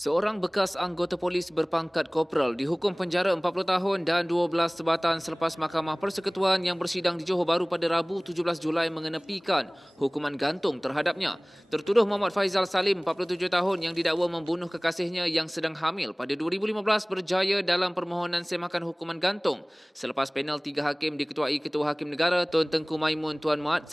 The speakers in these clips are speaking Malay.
Seorang bekas anggota polis berpangkat korporal dihukum penjara 40 tahun dan 12 sebatan selepas Mahkamah Persekutuan yang bersidang di Johor Bahru pada Rabu 17 Julai mengenepikan hukuman gantung terhadapnya. Tertuduh Muhammad Faizal Salim, 47 tahun yang didakwa membunuh kekasihnya yang sedang hamil pada 2015 berjaya dalam permohonan semakan hukuman gantung selepas panel tiga hakim diketuai Ketua Hakim Negara Tun Tengku Maimun Tuan Mat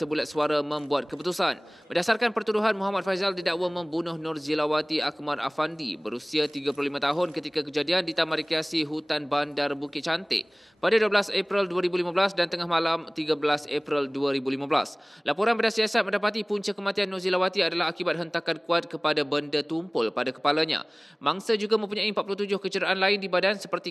sebulat suara membuat keputusan. Berdasarkan pertuduhan, Muhammad Faizal didakwa membunuh Nur Zilawati Akmar Afandi berusia 35 tahun ketika kejadian di Taman Rekreasi Hutan Bandar Bukit Cantik pada 12 April 2015 dan tengah malam 13 April 2015. Laporan Bedah Siasat mendapati punca kematian Nuzilawati adalah akibat hentakan kuat kepada benda tumpul pada kepalanya. Mangsa juga mempunyai 47 kecederaan lain di badan seperti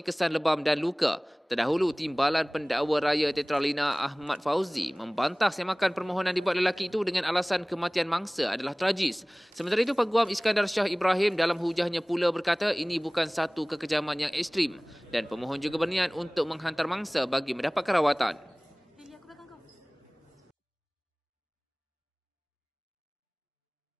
kesan lebam dan luka. Terdahulu, Timbalan Pendakwa Raya Tetralina Ahmad Fauzi membantah semakan permohonan dibuat lelaki itu dengan alasan kematian mangsa adalah tragis. Sementara itu, Peguam Iskandar Shah Ibrahim dalam hujahnya pula berkata ini bukan satu kekejaman yang ekstrim dan pemohon juga berniat untuk menghantar mangsa bagi mendapat kerawatan.